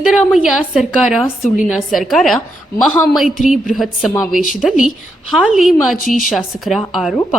ಸಿದ್ದರಾಮಯ್ಯ ಸರ್ಕಾರ, ಸುಳ್ಳಿನ ಸರ್ಕಾರ, ಮಹಾಮೈತ್ರಿ ಬೃಹತ್ ಸಮಾವೇಶದಲ್ಲಿ ಹಾಲಿ ಮಾಜಿ ಶಾಸಕರ ಆರೋಪ.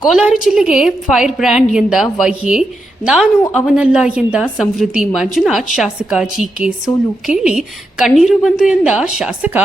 ಕೋಲಾರ ಜಿಲ್ಲೆಗೆ ಫೈರ್ ಬ್ರ್ಯಾಂಡ್ ಎಂದ ವೈಎ, ನಾನು ಅವನಲ್ಲ ಎಂದ ಸಮೃದ್ಧಿ ಮಂಜುನಾಥ್, ಶಾಸಕ ಜಿಕೆ ಸೋಲು ಕೇಳಿ ಕಣ್ಣೀರು ಬಂತು ಎಂದ ಶಾಸಕ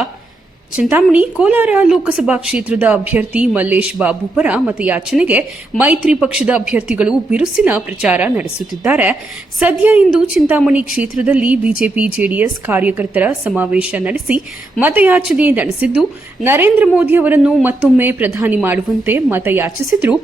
ಚಿಂತಾಮಣಿ, ಕೋಲಾರ ಲೋಕಸಭಾ ಕ್ಷೇತ್ರದ ಅಭ್ಯರ್ಥಿ ಮಲ್ಲೇಶ್ ಬಾಬು ಪರ ಮತಯಾಚನೆಗೆ ಮೈತ್ರಿ ಪಕ್ಷದ ಅಭ್ಯರ್ಥಿಗಳು ಬಿರುಸಿನ ಪ್ರಚಾರ ನಡೆಸುತ್ತಿದ್ದಾರೆ. ಸದ್ಯ ಇಂದು ಚಿಂತಾಮಣಿ ಕ್ಷೇತ್ರದಲ್ಲಿ ಬಿಜೆಪಿ, ಜೆಡಿಎಸ್ ಕಾರ್ಯಕರ್ತರ ಸಮಾವೇಶ ನಡೆಸಿ ಮತಯಾಚನೆ ನಡೆಸಿದ್ದು, ನರೇಂದ್ರ ಮೋದಿ ಅವರನ್ನು ಮತ್ತೊಮ್ಮೆ ಪ್ರಧಾನಿ ಮಾಡುವಂತೆ ಮತಯಾಚಿಸಿದ್ರು.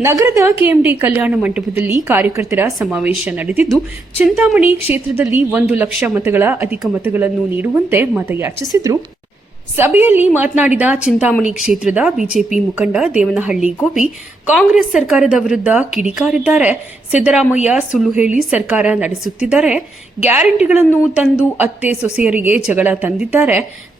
ನಗರದ ಕೆಎಂಡಿ ಕಲ್ಯಾಣ ಮಂಟಪದಲ್ಲಿ ಕಾರ್ಯಕರ್ತರ ಸಮಾವೇಶ ನಡೆದಿದ್ದು, ಚಿಂತಾಮಣಿ ಕ್ಷೇತ್ರದಲ್ಲಿ ಒಂದು ಲಕ್ಷ ಮತಗಳ ಅಧಿಕ ಮತಗಳನ್ನು ನೀಡುವಂತೆ ಮತಯಾಚಿಸಿದ್ರು. ಸಭೆಯಲ್ಲಿ ಮಾತನಾಡಿದ ಚಿಂತಾಮಣಿ ಕ್ಷೇತ್ರದ ಬಿಜೆಪಿ ಮುಖಂಡ ದೇವನಹಳ್ಳಿ ಗೋಪಿ, ಕಾಂಗ್ರೆಸ್ ಸರ್ಕಾರದ ವಿರುದ್ಧ ಕಿಡಿಕಾರಿದ್ದಾರೆ. ಸಿದ್ದರಾಮಯ್ಯ ಸುಳ್ಳು ಹೇಳಿ ಸರ್ಕಾರ ನಡೆಸುತ್ತಿದ್ದಾರೆ. ಗ್ಯಾರಂಟಿಗಳನ್ನು ತಂದು ಅತ್ತೆ ಸೊಸೆಯರಿಗೆ ಜಗಳ ತಂದಿದ್ದಾರೆ.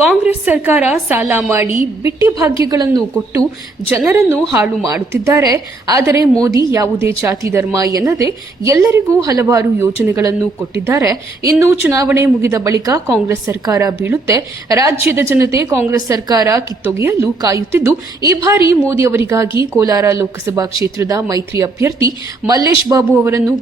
ಕಾಂಗ್ರೆಸ್ ಸರ್ಕಾರ ಸಾಲ ಮಾಡಿ ಬಿಟ್ಟಿ ಭಾಗ್ಯಗಳನ್ನು ಕೊಟ್ಟು ಜನರನ್ನು ಹಾಳು ಮಾಡುತ್ತಿದ್ದಾರೆ. ಆದರೆ ಮೋದಿ ಯಾವುದೇ ಜಾತಿ ಧರ್ಮ ಎನ್ನದೆ ಎಲ್ಲರಿಗೂ ಹಲವಾರು ಯೋಜನೆಗಳನ್ನು ಕೊಟ್ಟಿದ್ದಾರೆ. ಇನ್ನು ಚುನಾವಣೆ ಮುಗಿದ ಬಳಿಕ ಕಾಂಗ್ರೆಸ್ ಸರ್ಕಾರ ಬೀಳುತ್ತೆ. ರಾಜ್ಯದ ಜನತೆ ಕಾಂಗ್ರೆಸ್ ಸರ್ಕಾರ ಕಿತ್ತೊಗೆಯಲು ಕಾಯುತ್ತಿದ್ದು, ಈ ಬಾರಿ ಮೋದಿ ಅವರಿಗಾಗಿ ಕೋಲಾರ ಲೋಕಸಭಾ ಕ್ಷೇತ್ರದ ಮೈತ್ರಿ ಅಭ್ಯರ್ಥಿ ಮಲ್ಲೇಶ್ ಬಾಬು ಅವರನ್ನು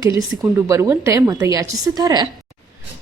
ಗೆಲ್ಲಿಸಿಕೊಂಡು ಬರುವಂತೆ ಮತಯಾಚಿಸಿದ್ದಾರೆ.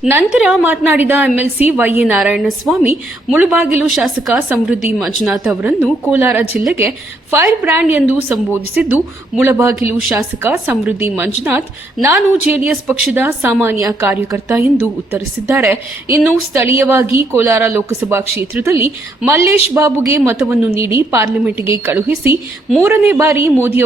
ನಂತರ ಮಾತನಾಡಿದ ಎಂಎಲ್ಸಿ ವೈಎ ನಾರಾಯಣಸ್ವಾಮಿ ಮುಳುಬಾಗಿಲು ಶಾಸಕ ಸಮೃದ್ಧಿ ಮಂಜುನಾಥ್ ಅವರನ್ನು ಕೋಲಾರ ಜಿಲ್ಲೆಗೆ ಫೈರ್ ಬ್ರ್ಯಾಂಡ್ ಎಂದು ಸಂಬೋಧಿಸಿದ್ದು ಮುಳಬಾಗಿಲು ಶಾಸಕ ಸಮೃದ್ಧಿ ಮಂಜುನಾಥ್, ನಾನು ಜೆಡಿಎಸ್ ಪಕ್ಷದ ಸಾಮಾನ್ಯ ಕಾರ್ಯಕರ್ತ ಎಂದು ಉತ್ತರಿಸಿದ್ದಾರೆ. ಇನ್ನು ಸ್ಥಳೀಯವಾಗಿ ಕೋಲಾರ ಲೋಕಸಭಾ ಕ್ಷೇತ್ರದಲ್ಲಿ ಮಲ್ಲೇಶ್ ಬಾಬುಗೆ ಮತವನ್ನು ನೀಡಿ ಪಾರ್ಲಿಮೆಂಟ್ಗೆ ಕಳುಹಿಸಿ ಮೂರನೇ ಬಾರಿ ಮೋದಿ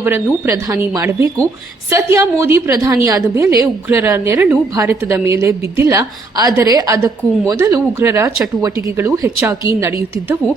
ಅವರನ್ನು ಪ್ರಧಾನಿ ಮಾಡಬೇಕು. ಸದ್ಯ ಮೋದಿ ಪ್ರಧಾನಿಯಾದ ಮೇಲೆ ಉಗ್ರರ ನೆರಳು ಭಾರತದ ಮೇಲೆ ಬಿದ್ದಿಲ್ಲ. ಆದರೆ ಅದಕ್ಕೂ ಮೊದಲು ಉಗ್ರರ ಚಟುವಟಿಕೆಗಳು ಹೆಚ್ಚಾಗಿ ನಡೆಯುತ್ತಿದ್ದವು.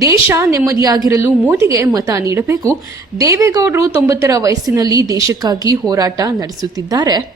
ದೇಶ ನೆಮ್ಮದಿಯಾಗಿರಲು ಮೋದಿಗೆ ಮತ ನೀಡಬೇಕು ದೇವೇಗೌಡರು ತೊಂಬತ್ತರ ವಯಸ್ಸಿನಲ್ಲಿ ದೇಶಕ್ಕಾಗಿ ಹೋರಾಟ ನಡೆಸುತ್ತಿದ್ದಾರೆ.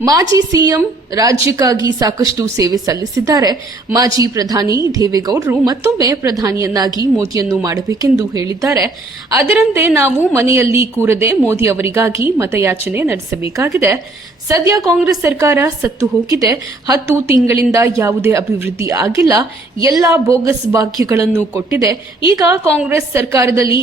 ಮಾಜಿ ಸಿಎಂ ರಾಜ್ಯಕ್ಕಾಗಿ ಸಾಕಷ್ಟು ಸೇವೆ ಸಲ್ಲಿಸಿದ್ದಾರೆ. ಮಾಜಿ ಪ್ರಧಾನಿ ದೇವೇಗೌಡರು ಮತ್ತೊಮ್ಮೆ ಪ್ರಧಾನಿಯನ್ನಾಗಿ ಮೋದಿಯನ್ನು ಮಾಡಬೇಕೆಂದು ಹೇಳಿದ್ದಾರೆ. ಅದರಂತೆ ನಾವು ಮನೆಯಲ್ಲಿ ಕೂರದೆ ಮೋದಿ ಅವರಿಗಾಗಿ ಮತಯಾಚನೆ ನಡೆಸಬೇಕಾಗಿದೆ. ಸದ್ಯ ಕಾಂಗ್ರೆಸ್ ಸರ್ಕಾರ ಸತ್ತು ಹೋಗಿದೆ. ಹತ್ತು ತಿಂಗಳಿಂದ ಯಾವುದೇ ಅಭಿವೃದ್ಧಿ ಆಗಿಲ್ಲ. ಎಲ್ಲಾ ಬೋಗಸ್ ಭಾಗ್ಯಗಳನ್ನು ಕೊಟ್ಟಿದೆ. ಈಗ ಕಾಂಗ್ರೆಸ್ ಸರ್ಕಾರದಲ್ಲಿ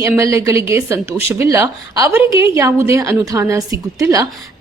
ಎಂಎಲ್ಎಗಳಿಗೆ ಸಂತೋಷವಿಲ್ಲ. ಅವರಿಗೆ ಯಾವುದೇ ಅನುದಾನ ಸಿಗುತ್ತಿಲ್ಲ.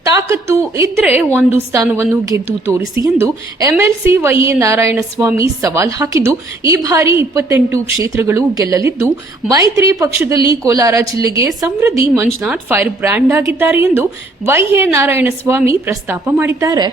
ತಾಕತ್ತು ಇದ್ರೆ ಒಂದು ಸ್ಥಾನವನ್ನು ಗೆದ್ದು ತೋರಿಸಿ ಎಂದು ಎಂಎಲ್ಸಿ ವೈಎ ನಾರಾಯಣಸ್ವಾಮಿ ಸವಾಲ್ ಹಾಕಿದ್ದು, ಈ ಬಾರಿ ಇಪ್ಪತ್ತೆಂಟು ಕ್ಷೇತ್ರಗಳು ಗೆಲ್ಲಲಿದ್ದು, ಮೈತ್ರಿ ಪಕ್ಷದಲ್ಲಿ ಕೋಲಾರ ಜಿಲ್ಲೆಗೆ ಸಮೃದ್ಧಿ ಮಂಜುನಾಥ್ ಫೈರ್ ಬ್ರ್ಯಾಂಡ್ ಆಗಿದ್ದಾರೆ ಎಂದು ವೈಎ ನಾರಾಯಣಸ್ವಾಮಿ ಪ್ರಸ್ತಾಪ ಮಾಡಿದ್ದಾರೆ.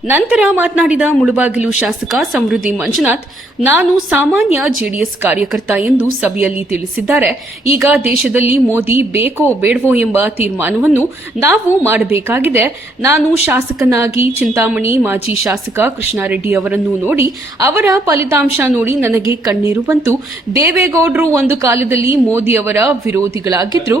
ನಂತರ ಮಾತನಾಡಿದ ಮುಳುಬಾಗಿಲು ಶಾಸಕ ಸಮೃದ್ಧಿ ಮಂಜುನಾಥ್, ನಾನು ಸಾಮಾನ್ಯ ಜೆಡಿಎಸ್ ಕಾರ್ಯಕರ್ತ ಎಂದು ಸಭೆಯಲ್ಲಿ ತಿಳಿಸಿದ್ದಾರೆ. ಈಗ ದೇಶದಲ್ಲಿ ಮೋದಿ ಬೇಕೋ ಬೇಡವೋ ಎಂಬ ತೀರ್ಮಾನವನ್ನು ನಾವು ಮಾಡಬೇಕಾಗಿದೆ. ನಾನು ಶಾಸಕನಾಗಿ ಚಿಂತಾಮಣಿ ಮಾಜಿ ಶಾಸಕ ಕೃಷ್ಣಾರೆಡ್ಡಿ ಅವರನ್ನು ನೋಡಿ, ಅವರ ಫಲಿತಾಂಶ ನೋಡಿ ನನಗೆ ಕಣ್ಣೀರು ಬಂತು. ದೇವೇಗೌಡರು ಒಂದು ಕಾಲದಲ್ಲಿ ಮೋದಿ ಅವರ ವಿರೋಧಿಗಳಾಗಿದ್ರು.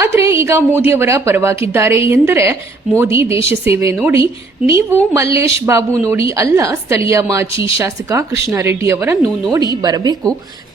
ಆದರೆ ಈಗ ಮೋದಿಯವರ ಪರವಾಗಿದ್ದಾರೆ ಎಂದರೆ ಮೋದಿ ದೇಶ ಸೇವೆ ನೋಡಿ, ನೀವು ಮಲ್ಲೇಶ್ ಬಾಬು ನೋಡಿ ಅಲ್ಲ, ಸ್ಥಳೀಯ ಮಾಜಿ ಶಾಸಕ ಕೃಷ್ಣಾರೆಡ್ಡಿ ಅವರನ್ನು ನೋಡಿ ಬರಬೇಕು.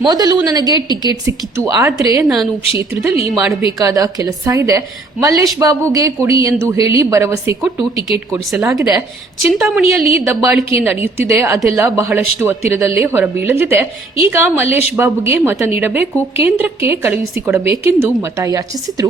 ಮೊದಲು ನನಗೆ ಟಿಕೆಟ್ ಸಿಕ್ಕಿತ್ತು, ಆದರೆ ನಾನು ಕ್ಷೇತ್ರದಲ್ಲಿ ಮಾಡಬೇಕಾದ ಕೆಲಸ ಇದೆ. ಮಲ್ಲೇಶ್ ಬಾಬುಗೆ ಕೊಡಿ ಎಂದು ಹೇಳಿ ಭರವಸೆ ಕೊಟ್ಟು ಟಿಕೆಟ್ ಕೊಡಿಸಲಾಗಿದೆ. ಚಿಂತಾಮಣಿಯಲ್ಲಿ ದಬ್ಬಾಳಿಕೆ ನಡೆಯುತ್ತಿದೆ, ಅದೆಲ್ಲ ಬಹಳಷ್ಟು ಹತ್ತಿರದಲ್ಲೇ ಹೊರಬೀಳಲಿದೆ. ಈಗ ಮಲ್ಲೇಶ್ ಬಾಬುಗೆ ಮತ ನೀಡಬೇಕು, ಕೇಂದ್ರಕ್ಕೆ ಕಳುಹಿಸಿಕೊಡಬೇಕೆಂದು ಮತ ಯಾಚಿಸಿದರು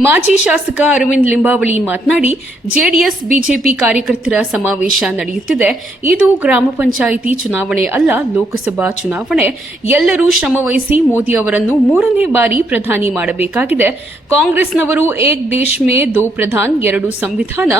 ಮಾಜಿ ಶಾಸಕ ಅರವಿಂದ್ ಲಿಂಬಾವಳಿ ಮಾತನಾಡಿ, ಜೆಡಿಎಸ್, ಬಿಜೆಪಿ ಕಾರ್ಯಕರ್ತರ ಸಮಾವೇಶ ನಡೆಯುತ್ತಿದೆ. ಇದು ಗ್ರಾಮ ಪಂಚಾಯಿತಿ ಚುನಾವಣೆ ಅಲ್ಲ, ಲೋಕಸಭಾ ಚುನಾವಣೆ. ಎಲ್ಲರೂ ಶ್ರಮವಹಿಸಿ ಮೋದಿ ಅವರನ್ನು ಮೂರನೇ ಬಾರಿ ಪ್ರಧಾನಿ ಮಾಡಬೇಕಾಗಿದೆ. ಕಾಂಗ್ರೆಸ್ನವರು ಏಕ್ ದೇಶ್ ಮೇ ದೋ ಪ್ರಧಾನ್, ಎರಡು ಸಂವಿಧಾನ.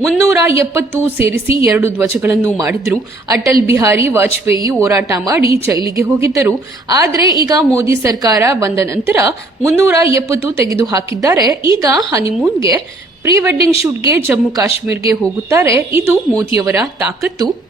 ಮುನ್ನೂರ ಎಪ್ಪತ್ತು ಸೇರಿಸಿ ಎರಡು ಧ್ವಜಗಳನ್ನು ಮಾಡಿದ್ರು. ಅಟಲ್ ಬಿಹಾರಿ ವಾಜಪೇಯಿ ಹೋರಾಟ ಮಾಡಿ ಜೈಲಿಗೆ ಹೋಗಿದ್ದರು. ಆದರೆ ಈಗ ಮೋದಿ ಸರ್ಕಾರ ಬಂದ ನಂತರ ಮುನ್ನೂರ ಎಪ್ಪತ್ತು ತೆಗೆದು ಹಾಕಿದ್ದಾರೆ ಈಗ ಹನಿಮೂನ್ಗೆ ಪ್ರೀ ವೆಡ್ಡಿಂಗ್ ಶೂಟ್ಗೆ ಜಮ್ಮು ಕಾಶ್ಮೀರ್ಗೆ ಹೋಗುತ್ತಾರೆ. ಇದು ಮೋದಿಯವರ ತಾಕತ್ತು.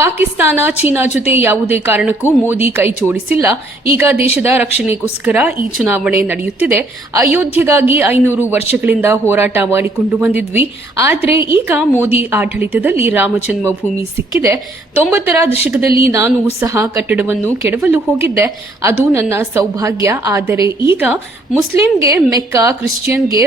ಪಾಕಿಸ್ತಾನ, ಚೀನಾ ಜೊತೆ ಯಾವುದೇ ಕಾರಣಕ್ಕೂ ಮೋದಿ ಕೈ ಜೋಡಿಸಿಲ್ಲ. ಈಗ ದೇಶದ ರಕ್ಷಣೆಗೋಸ್ಕರ ಈ ಚುನಾವಣೆ ನಡೆಯುತ್ತಿದೆ. ಅಯೋಧ್ಯೆಗಾಗಿ ಐನೂರು ವರ್ಷಗಳಿಂದ ಹೋರಾಟ ಮಾಡಿಕೊಂಡು ಬಂದಿದ್ವಿ. ಆದರೆ ಈಗ ಮೋದಿ ಆಡಳಿತದಲ್ಲಿ ರಾಮಜನ್ಮಭೂಮಿ ಸಿಕ್ಕಿದೆ. ತೊಂಬತ್ತರ ದಶಕದಲ್ಲಿ ನಾನು ಸಹ ಕಟ್ಟಡವನ್ನು ಕೆಡವಲು ಹೋಗಿದ್ದೆ. ಅದು ನನ್ನ ಸೌಭಾಗ್ಯ. ಆದರೆ ಈಗ ಮುಸ್ಲಿಂಗೆ ಮೆಕ್ಕಾ, ಕ್ರಿಶ್ಚಿಯನ್ಗೆ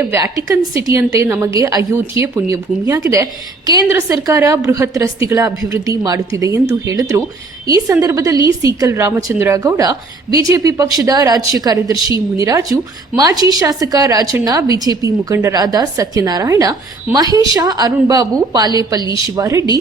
ವ್ಯಾಟಿಕನ್ ಸಿಟಿಯಂತೆ ನಮಗೆ ಅಯೋಧ್ಯೆ ಪುಣ್ಯಭೂಮಿಯಾಗಿದೆ. ಕೇಂದ್ರ ಸರ್ಕಾರ ಬೃಹತ್ ರಸ್ತೆಗಳ ಅಭಿವೃದ್ಧಿ ಮಾಡುತ್ತಿದೆ. ಎಂದು ಹೇಳಿದರು. ಈ ಸಂದರ್ಭದಲ್ಲಿ ಸೀಕಲ್ ರಾಮಚಂದ್ರ ಗೌಡ ಬಿಜೆಪಿ ಪಕ್ಷದ ರಾಜ್ಯ ಕಾರ್ಯದರ್ಶಿ ಮುನಿರಾಜು, ಮಾಜಿ ಶಾಸಕ ರಾಜಣ್ಣ, ಬಿಜೆಪಿ ಮುಖಂಡರಾದ ಸತ್ಯನಾರಾಯಣ, ಮಹೇಶ ಅರುಣ್ ಬಾಬು ಪಾಲೇಪಲ್ಲಿ ಶಿವಾರೆಡ್ಡಿ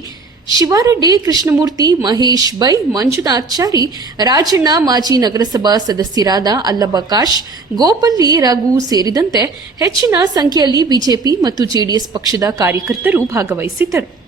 ಶಿವಾರೆಡ್ಡಿ ಕೃಷ್ಣಮೂರ್ತಿ, ಮಹೇಶ್ ಬೈ ಮಂಜುನಾಥಾಚಾರಿ ರಾಜಣ್ಣ ಮಾಜಿ ನಗರಸಭಾ ಸದಸ್ಯರಾದ ಅಲ್ಲಬಕಾಶ್ ಗೋಪಲ್ಲಿ ರಘು ಸೇರಿದಂತೆ ಹೆಚ್ಚಿನ ಸಂಖ್ಯೆಯಲ್ಲಿ ಬಿಜೆಪಿ ಮತ್ತು ಜೆಡಿಎಸ್ ಪಕ್ಷದ ಕಾರ್ಯಕರ್ತರು ಭಾಗವಹಿಸಿದ್ದರು.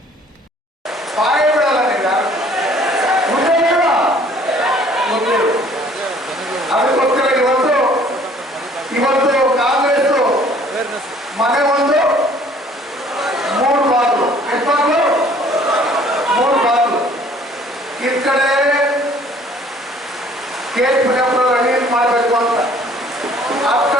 만에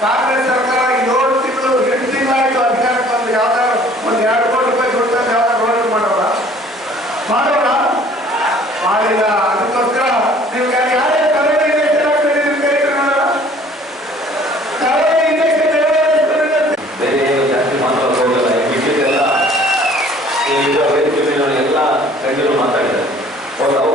ಕಾಂಗ್ರೆಸ್ ಸರ್ಕಾರ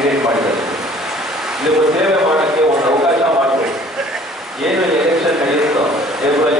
ಕ್ಯಾಂಡಿಡೇಟ್ ಮಾಡಿದ್ದಾರೆ. ಇಲ್ಲಿ ಸೇವೆ ಮಾಡೋಕ್ಕೆ ಒಂದು ಅವಕಾಶ ಮಾಡಿಕೊಡಿ ಏನು ಎಲೆಕ್ಷನ್ ನಡೆಯುತ್ತೋ ಏಪ್ರಿಲ್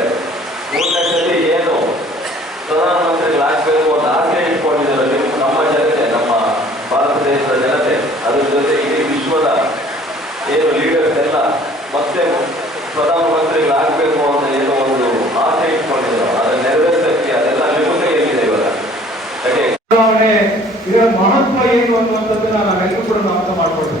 ಮಾಡಿಕೊಡ್ರಿ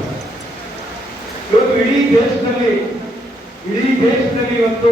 ಇಡೀ ದೇಶದಲ್ಲಿ ಇಡೀ ದೇಶದಲ್ಲಿ ಇವತ್ತು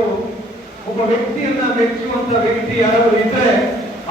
ಒಬ್ಬ ವ್ಯಕ್ತಿಯನ್ನ ಮೆಚ್ಚುವಂತ ವ್ಯಕ್ತಿ ಯಾರಾದರೂ ಇದ್ರೆ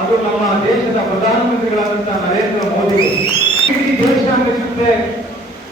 ಅದು ನಮ್ಮ ದೇಶದ ಪ್ರಧಾನಮಂತ್ರಿಗಳಾದಂತಹ ನರೇಂದ್ರ ಮೋದಿ. ಇಡೀ ದೇಶ ಮೆಚ್ಚುತ್ತೆ.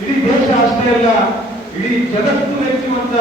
ಇಡೀ ದೇಶ ಅಷ್ಟೇ ಅಲ್ಲ, ಇಡೀ ಜಗತ್ತು ಮೆಚ್ಚುವಂತ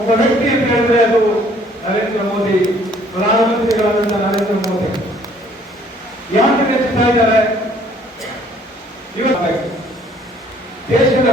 ಒಬ್ಬ ವ್ಯಕ್ತಿ ಅಂತ ಹೇಳಿದ್ರೆ ಅದು ನರೇಂದ್ರ ಮೋದಿ ಪ್ರಧಾನಮಂತ್ರಿಗಳಾದಂತಹ ನರೇಂದ್ರ ಮೋದಿ. ಯಾಕೆ ಮೆಚ್ಚುತ್ತಾ ಇದ್ದಾರೆ?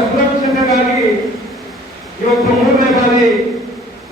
ಸುರಕ್ಷತೆಗಾಗಿ ಇವತ್ತು ಮೂರನೇ ಬಾರಿ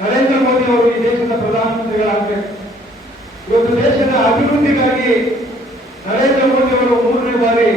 ನರೇಂದ್ರ ಮೋದಿ ಅವರು ಈ ದೇಶದ ಪ್ರಧಾನಮಂತ್ರಿಗಳಾಗಬೇಕು. ಇವತ್ತು ದೇಶದ ಅಭಿವೃದ್ಧಿಗಾಗಿ ನರೇಂದ್ರ ಮೋದಿ ಅವರು ಮೂರನೇ ಬಾರಿ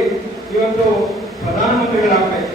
ಇವತ್ತು ಪ್ರಧಾನಮಂತ್ರಿಗಳಾಗಬೇಕು.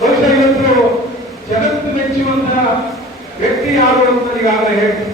ಬಹುಶಃ ಇವತ್ತು ಜಗತ್ತು ಮೆಚ್ಚುವಂತಹ ವ್ಯಕ್ತಿ ಯಾರು ಅಂತ ಈಗಾಗಲೇ ಹೇಳಿ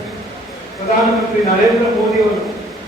ಪ್ರಧಾನಮಂತ್ರಿ ನರೇಂದ್ರ ಮೋದಿ ಅವರು.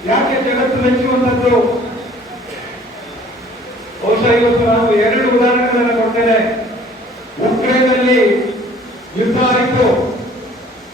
ಯಾಕೆ ಜಗತ್ತು ಮೆಚ್ಚುವಂತದ್ದು? ಇವತ್ತು ನಾವು ಎರಡು ಉದಾಹರಣೆಗಳನ್ನು ಕೊಡ್ತೇನೆ ಉಕ್ರೇನ್ನಲ್ಲಿ ಯುದ್ಧ ಆಯಿತು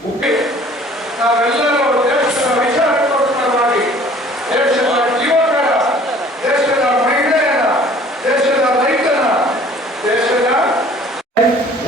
ಉಕ್ರೇನ್ ನಾವೆಲ್ಲರೂ ದೇಶದ ವಿಚಾರಕೋಸ್ಕರವಾಗಿ ದೇಶದ ಯುವಕರ ದೇಶದ ಮಹಿಳೆಯರ ದೇಶದ ರೈತರ ದೇಶದ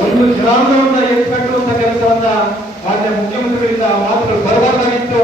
ಒಂದು ಜನಾಂಗವನ್ನ ಎತ್ಕಟ್ಟುವಂತ ಕೆಲಸವನ್ನ ಮಾನ್ಯ ಮುಖ್ಯಮಂತ್ರಿಗಳಿಂದ ಆ ಮಾತುಗಳು ಬರಬಾರ್ದಾಗಿತ್ತು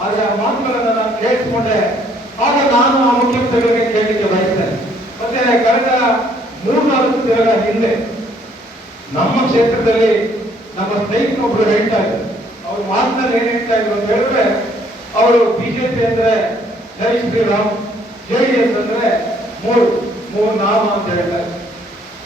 ಆದ್ರೆ ಆ ಮಾತುಗಳನ್ನ ನಾನು ಕೇಳಿಸ್ಕೊಂಡೆ ಆಗ ನಾನು ಆ ಮುಖ್ಯಮಂತ್ರಿಗಳಿಗೆ ಕೇಳಲಿಕ್ಕೆ ಬಯಸ್ತೇನೆ ಮತ್ತೆ ಕಳೆದ ಮೂರ್ನಾಲ್ಕು ದಿನಗಳ ಹಿಂದೆ ನಮ್ಮ ಕ್ಷೇತ್ರದಲ್ಲಿ ನಮ್ಮ ಸ್ನೇಹಿತರೊಬ್ರು ಹೇಳ್ತಾ ಇದ್ರು ಅವ್ರ ಮಾತಿನಲ್ಲಿ ಏನ್ ಹೇಳ್ತಾ ಇದ್ರು ಅಂತ ಹೇಳಿದ್ರೆ ಅವರು ಬಿಜೆಪಿ ಅಂದ್ರೆ ಜೈ ಶ್ರೀರಾಮ್, ಜೈ ಅಂತಂದ್ರೆ ಮೂರು ಮೂರು ನಾಮ ಅಂತ ಹೇಳ್ತಾರೆ.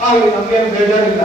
ಆಗಲಿ ನಮ್ಗೇನು ಬೇಜಾರಿಲ್ಲ.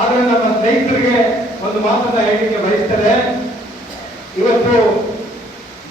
ಆದ್ರೆ ನಮ್ಮ ಸ್ನೇಹಿತರಿಗೆ ಒಂದು ಮಾತನ್ನ ಹೇಳಿಕೆ ಬಯಸ್ತಾರೆ ಇವತ್ತು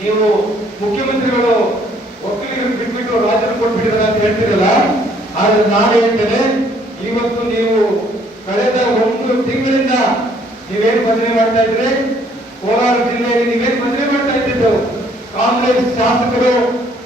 ನೀವು ಮುಖ್ಯಮಂತ್ರಿಗಳು ಒಕ್ಕಲಿಗರು ಬಿಟ್ಬಿಟ್ಟು ರಾಜ್ಯ ಕೊಟ್ಬಿಟ್ಟಿದ್ದಾರೆ ಅಂತ ಹೇಳ್ತಿರಲ್ಲ, ಆದ್ರೆ ನಾನು ಹೇಳ್ತೇನೆ, ಇವತ್ತು ನೀವು ಕಳೆದ ಒಂದು ತಿಂಗಳಿಂದ ನೀವೇನು ಮದುವೆ ಮಾಡ್ತಾ ಇದ್ರಿ? ಕೋಲಾರ ಜಿಲ್ಲೆಯಲ್ಲಿ ನೀವೇನು ಮದುವೆ ಕಾಂಗ್ರೆಸ್ ಶಾಸಕರು,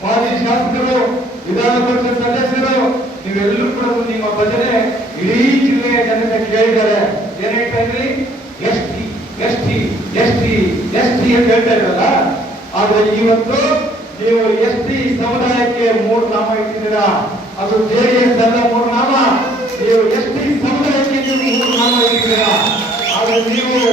ಮಾಜಿ ಶಾಸಕರು ವಿಧಾನ ಪರಿಷತ್ ಸದಸ್ಯರು, ನೀವೆಲ್ಲರೂ ಕೂಡ ನಿಮ್ಮ ಭಜನೆ ಇಡೀ ಜಿಲ್ಲೆಯ ಜನತೆ ಕೇಳಿದ್ದಾರೆ. ಏನ್ ಹೇಳ್ತಾ ಇದ್ರಿ? S T S T S T S T ಅಂತ ಹೇಳ್ತಾ ಇದ್ರಲ್ಲ? ಆದ್ರೆ ಇವತ್ತು ನೀವು ಎಸ್ ಟಿ ಸಮುದಾಯಕ್ಕೆ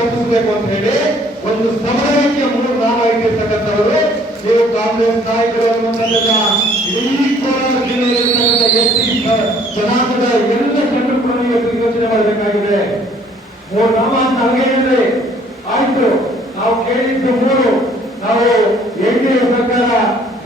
ತಪ್ಪಿಸಬೇಕು ಅಂತ ಹೇಳಿ ಒಂದು ಸಮುದಾಯಕ್ಕೆ ಮೂರು ನಾಮ ಇಟ್ಟಿರ್ತಕ್ಕಂಥವರು, ನೀವು ಕಾಂಗ್ರೆಸ್ ನಾಯಕರು ಇಡೀ ಕೋಲಾರ ಜಿಲ್ಲೆಯಲ್ಲಿರ್ತಕ್ಕಂಥ ಜನಾಂಗದ ಎಲ್ಲ ಜನರು ಕೂಡ ಇವತ್ತು ಯೋಚನೆ ಮಾಡಬೇಕಾಗಿದೆ. ಮೂರು ನಾಮ ಅಂತ ಹಂಗೆ ಆಯ್ತು. ನಾವು ಕೇಳಿದ್ದು ಮೂರು. ನಾವು ಎನ್ ಡಿ ಎ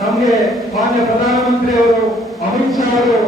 ನಮಗೆ ಮಾನ್ಯ ಪ್ರಧಾನಮಂತ್ರಿ ಅವರು ಅಮಿತ್ ಶಾ ಅವರು,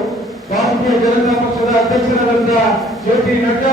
ಭಾರತೀಯ ಜನತಾ ಪಕ್ಷದ ಅಧ್ಯಕ್ಷರಾದಂತಹ ಜೆ ಪಿ ನಡ್ಡಾ